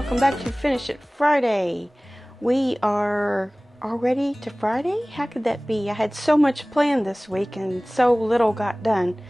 welcome back to Finish It Friday. We are already to Friday? How could that be? I had so much planned this week and so little got done.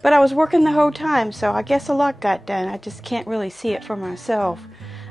But I was working the whole time, so I guess a lot got done. I just can't really see it for myself.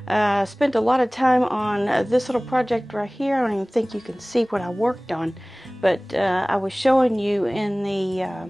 Uh, spent a lot of time on uh, this little project right here. I don't even think you can see what I worked on, but uh, I was showing you in the uh,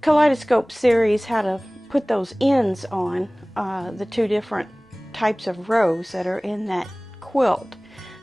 kaleidoscope series how to put those ends on uh, the two different types of rows that are in that quilt.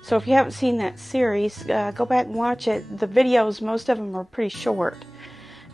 So if you haven't seen that series, uh, go back and watch it. The videos, most of them are pretty short.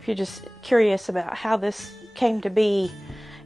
If you're just curious about how this came to be.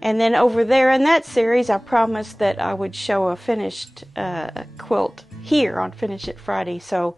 And then over there in that series, I promised that I would show a finished uh, quilt here on Finish It Friday. So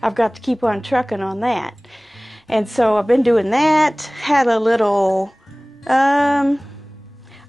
I've got to keep on trucking on that. And so I've been doing that. Had a little um,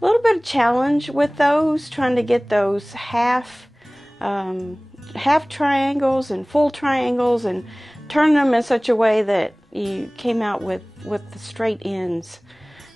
a little bit of challenge with those, trying to get those half um, half triangles and full triangles and turn them in such a way that you came out with with the straight ends.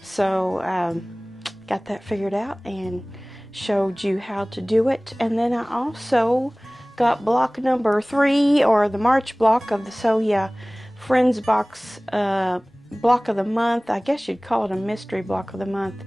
So um, got that figured out and showed you how to do it. And then I also got block number three or the March block of the Sew Yeah Friends box uh, block of the month. I guess you'd call it a mystery block of the month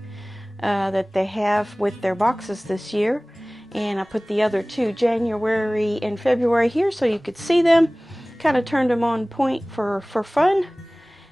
uh, that they have with their boxes this year. And I put the other two, January and February, here so you could see them. Kind of turned them on point for, for fun.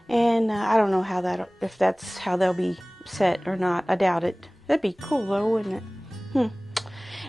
And uh, I don't know how that, if that's how they'll be set or not. I doubt it. That'd be cool though, wouldn't it? Hmm.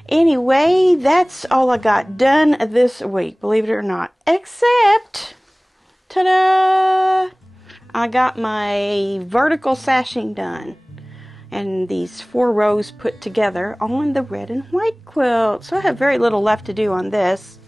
Anyway, that's all I got done this week, believe it or not. Except, ta da! I got my vertical sashing done and these four rows put together on the red and white quilt. So I have very little left to do on this.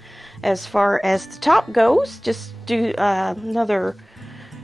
As far as the top goes, just do uh, another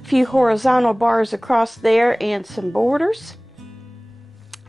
few horizontal bars across there and some borders.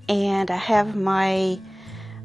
And I have my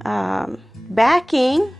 um, backing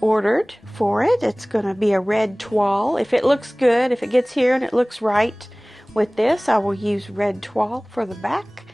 ordered for it. It's going to be a red toile. If it looks good, if it gets here and it looks right with this, I will use red toile for the back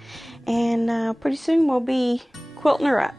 and uh, pretty soon we'll be quilting her up.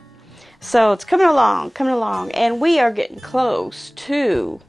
So it's coming along, coming along, and we are getting close to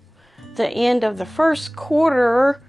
the end of the first quarter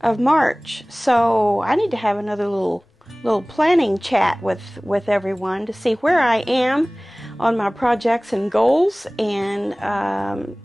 of March. So I need to have another little little planning chat with with everyone to see where I am on my projects and goals, and um,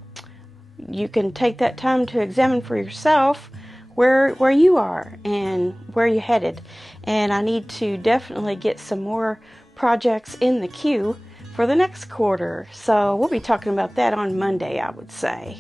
you can take that time to examine for yourself where where you are and where you're headed. And I need to definitely get some more projects in the queue for the next quarter. So we'll be talking about that on Monday, I would say.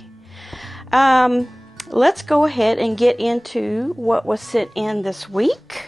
Um, let's go ahead and get into what was sent in this week.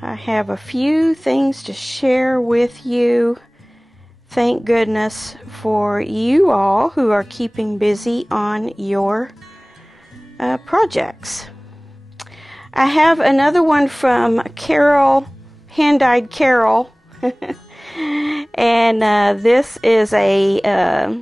I have a few things to share with you. Thank goodness for you all who are keeping busy on your uh, projects. I have another one from Carol, hand dyed Carol, and uh, this is a uh,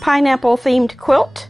pineapple themed quilt.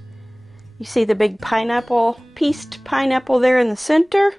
You see the big pineapple, pieced pineapple there in the center,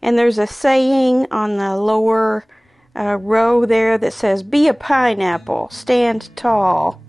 and there's a saying on the lower uh, row there that says, Be a pineapple, stand tall,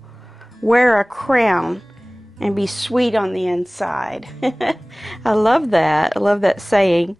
wear a crown and be sweet on the inside. I love that. I love that saying.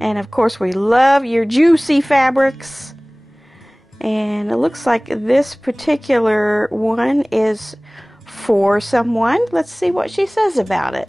And of course, we love your juicy fabrics. And it looks like this particular one is for someone. Let's see what she says about it.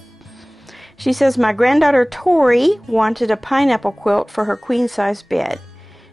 She says, My granddaughter Tori wanted a pineapple quilt for her queen size bed.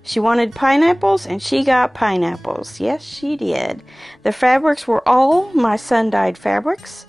She wanted pineapples and she got pineapples. Yes, she did. The fabrics were all my sun dyed fabrics.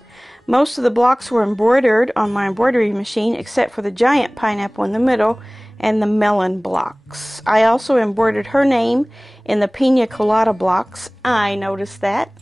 Most of the blocks were embroidered on my embroidery machine except for the giant pineapple in the middle and the melon blocks. I also embroidered her name in the pina colada blocks. I noticed that.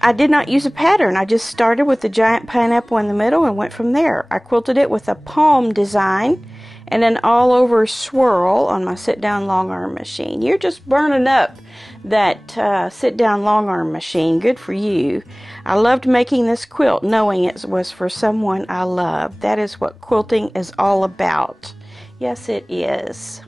I did not use a pattern. I just started with the giant pineapple in the middle and went from there. I quilted it with a palm design and an all over swirl on my sit down long arm machine. You're just burning up that uh, sit down long arm machine. Good for you. I loved making this quilt knowing it was for someone I love. That is what quilting is all about. Yes, it is.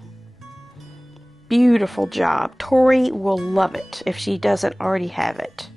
Beautiful job. Tori will love it if she doesn't already have it.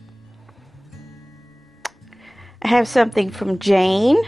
I have something from Jane.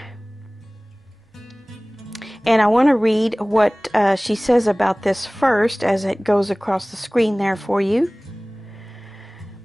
And I want to read what uh, she says about this first as it goes across the screen there for you.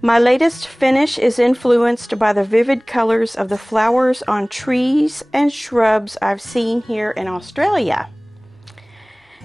My latest finish is influenced by the vivid colors of the flowers on trees and shrubs I've seen here in Australia.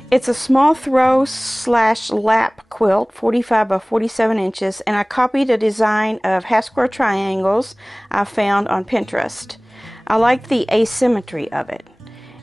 It's a small throw slash lap quilt, 45 by 47 inches, and I copied a design of half square triangles I found on Pinterest. I like the asymmetry of it.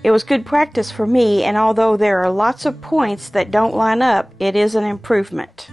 It was good practice for me, and although there are lots of points that don't line up, it is an improvement.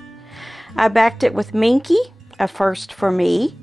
I backed it with Minky, a first for me.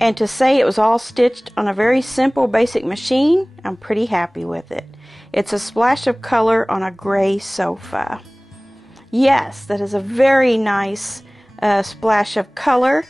And to say it was all stitched on a very simple basic machine, I'm pretty happy with it. It's a splash of color on a gray sofa. Yes, that is a very nice uh, splash of color.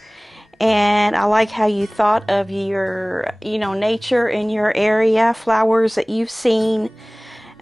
And I like how you thought of your, you know, nature in your area, flowers that you've seen,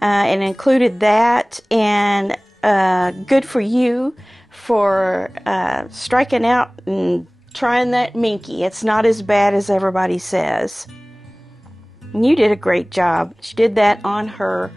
uh, and included that. And uh, good for you for uh, striking out and trying that Minky. It's not as bad as everybody says. And you did a great job. She did that on her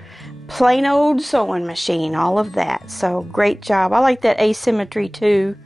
plain old sewing machine, all of that. So great job. I like that asymmetry too.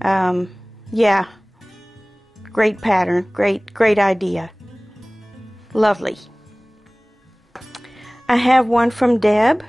Um, yeah, great pattern. Great, great idea. Lovely. I have one from Deb.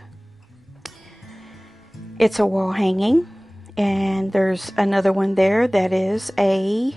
It's a wall hanging. And there's another one there that is a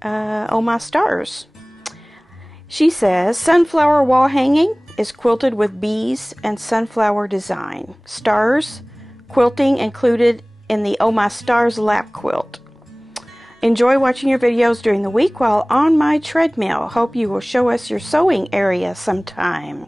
uh, Oh My Stars. She says sunflower wall hanging is quilted with bees and sunflower design. Stars quilting included in the Oh My Stars lap quilt. Enjoy watching your videos during the week while on my treadmill. Hope you will show us your sewing area sometime.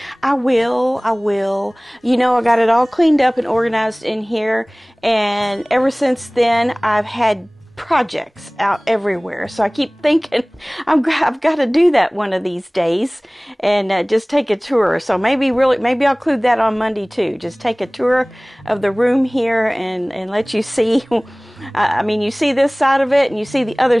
I will, I will. You know, I got it all cleaned up and organized in here, and ever since then, I've had projects out everywhere. So I keep thinking I'm, I've got to do that one of these days and uh, just take a tour. So maybe really, maybe I'll include that on Monday too. Just take a tour of the room here and, and let you see. I mean, you see this side of it and you see the other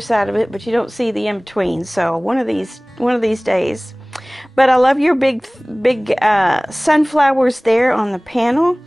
side of it, but you don't see the in between. So one of these, one of these days. But I love your big, big uh, sunflowers there on the panel.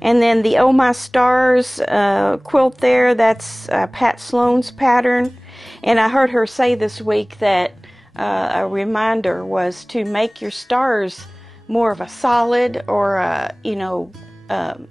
And then the Oh My Stars uh, quilt there, that's uh, Pat Sloan's pattern. And I heard her say this week that uh, a reminder was to make your stars more of a solid or a, you know, um,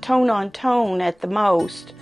tone on tone at the most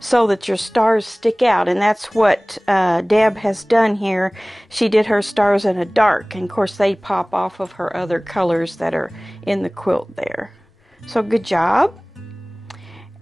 so that your stars stick out. And that's what uh, Deb has done here. She did her stars in a dark, and of course, they pop off of her other colors that are in the quilt there. So, good job.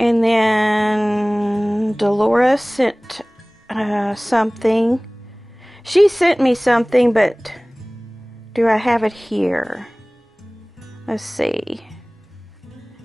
And then Dolores sent uh, something. She sent me something, but do I have it here? Let's see.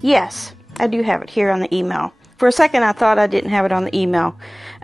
Yes, I do have it here on the email. For a second, I thought I didn't have it on the email.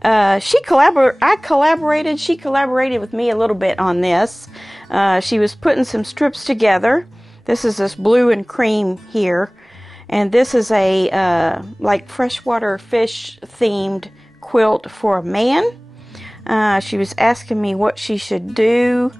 Uh, she collabor- I collaborated. She collaborated with me a little bit on this. Uh, she was putting some strips together. This is this blue and cream here, and this is a uh, like freshwater fish themed quilt for a man. Uh, she was asking me what she should do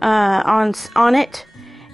uh, on on it,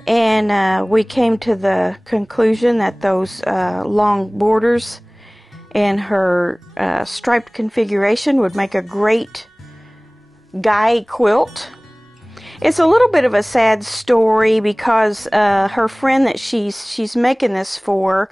and uh, we came to the conclusion that those long borders and her uh, striped configuration would make a great guy quilt. It's a little bit of a sad story because uh, her friend that she's she's making this for,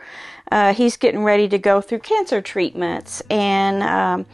uh, he's getting ready to go through cancer treatments, and um,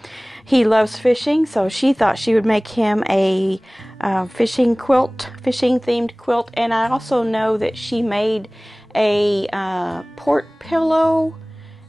he loves fishing, so she thought she would make him a uh, fishing quilt, fishing themed quilt. And I also know that she made a uh, port pillow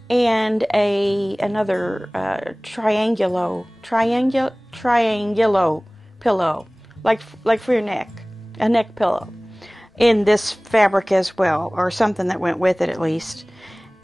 and a another uh, triangulo triangulo triangulo pillow like like for your neck a neck pillow in this fabric as well or something that went with it at least.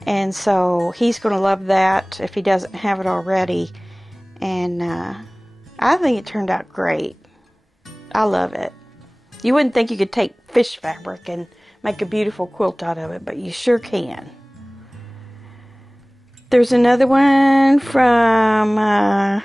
And so he's going to love that if he doesn't have it already. And uh, i think it turned out great. I love it. You wouldn't think you could take fish fabric and make a beautiful quilt out of it but you sure can. There's another one from, uh,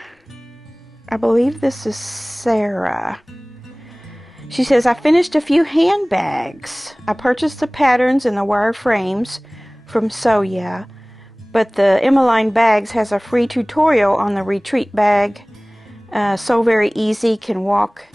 I believe this is Sarah. She says, I finished a few handbags. I purchased the patterns and the wire frames from Soya, but the Emmaline Bags has a free tutorial on the retreat bag. Uh, so very easy, can walk.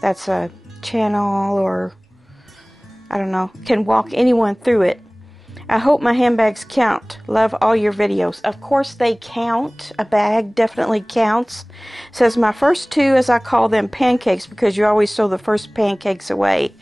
That's a channel or I don't know, can walk anyone through it. I hope my handbags count. Love all your videos. Of course, they count. A bag definitely counts. says my first two, as I call them, pancakes because you always throw the first pancakes away.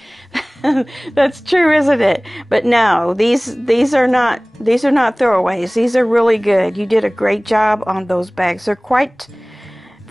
That's true, isn't it? But no, these these are not these are not throwaways. These are really good. You did a great job on those bags. They're quite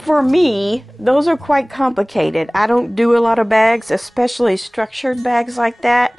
for me, those are quite complicated. I don't do a lot of bags, especially structured bags like that.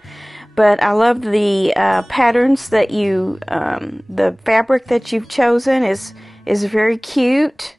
But I love the uh, patterns that you, um, the fabric that you've chosen is is very cute,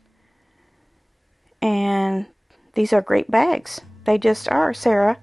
and these are great bags. They just are, Sarah.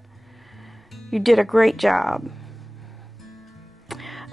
You did a great job.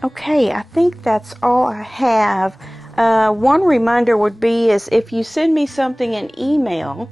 Okay, I think that's all I have. Uh, one reminder would be is if you send me something in email,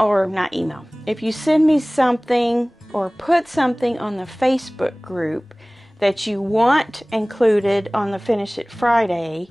or not email, if you send me something or put something on the Facebook group that you want included on the Finish It Friday,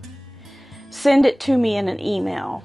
send it to me in an email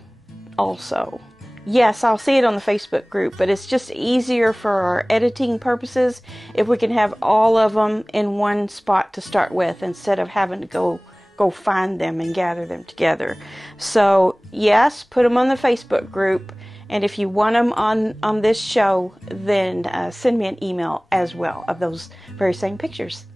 also. Yes, I'll see it on the Facebook group, but it's just easier for our editing purposes if we can have all of them in one spot to start with instead of having to go go find them and gather them together. So, yes, put them on the Facebook group. And if you want them on, on this show, then uh, send me an email as well of those very same pictures.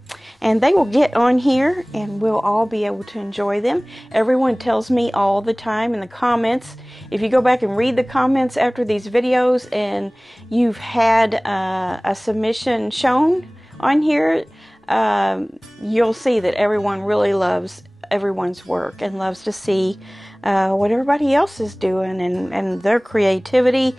And they will get on here and we'll all be able to enjoy them. Everyone tells me all the time in the comments. If you go back and read the comments after these videos and you've had uh, a submission shown on here, um, you'll see that everyone really loves everyone's work and loves to see uh, what everybody else is doing and, and their creativity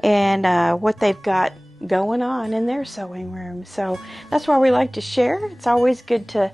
and uh, what they've got going on in their sewing room. So that's why we like to share. It's always good to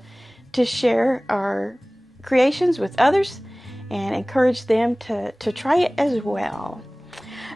to share our creations with others and encourage them to, to try it as well.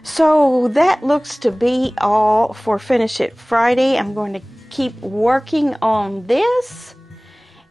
So that looks to be all for Finish It Friday. I'm going to keep working on this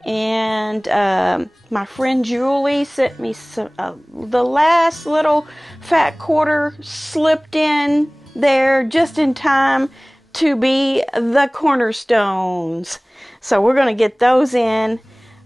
and um, my friend Julie sent me some, uh, the last little fat quarter slipped in there just in time to be the cornerstones. So we're going to get those in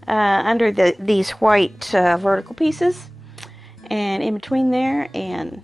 uh, under the, these white uh, vertical pieces and in between there and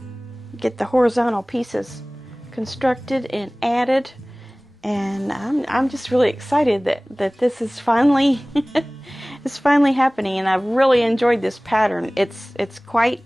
get the horizontal pieces constructed and added and I'm I'm just really excited that that this is finally it's finally happening and I've really enjoyed this pattern. It's it's quite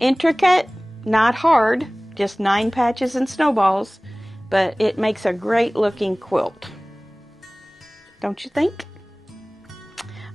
intricate, not hard, just nine patches and snowballs, but it makes a great looking quilt. Don't you think?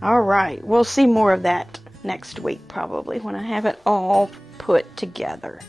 All right, we'll see more of that next week probably when I have it all put together.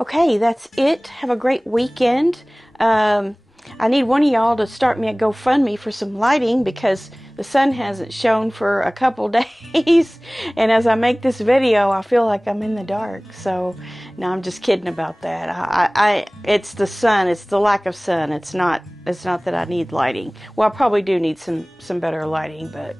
Okay, that's it. Have a great weekend. Um, I need one of y'all to start me a GoFundMe for some lighting because the sun hasn't shone for a couple days. and as I make this video, I feel like I'm in the dark. So, no, I'm just kidding about that. I, I, it's the sun. It's the lack of sun. It's not. It's not that I need lighting. Well, I probably do need some some better lighting, but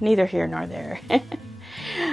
neither here nor there.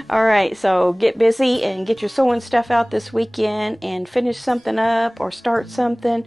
All right, so get busy and get your sewing stuff out this weekend and finish something up or start something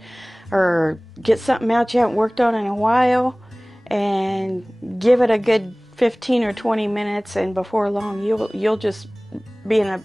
or get something out you haven't worked on in a while and give it a good 15 or 20 minutes and before long you'll you'll just be in a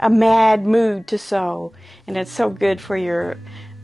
a mad mood to sew. And it's so good for your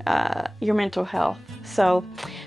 uh, your mental health. So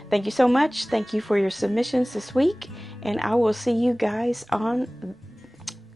thank you so much. Thank you for your submissions this week. And I will see you guys on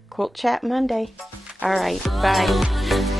Quilt Chat Monday. All right. Bye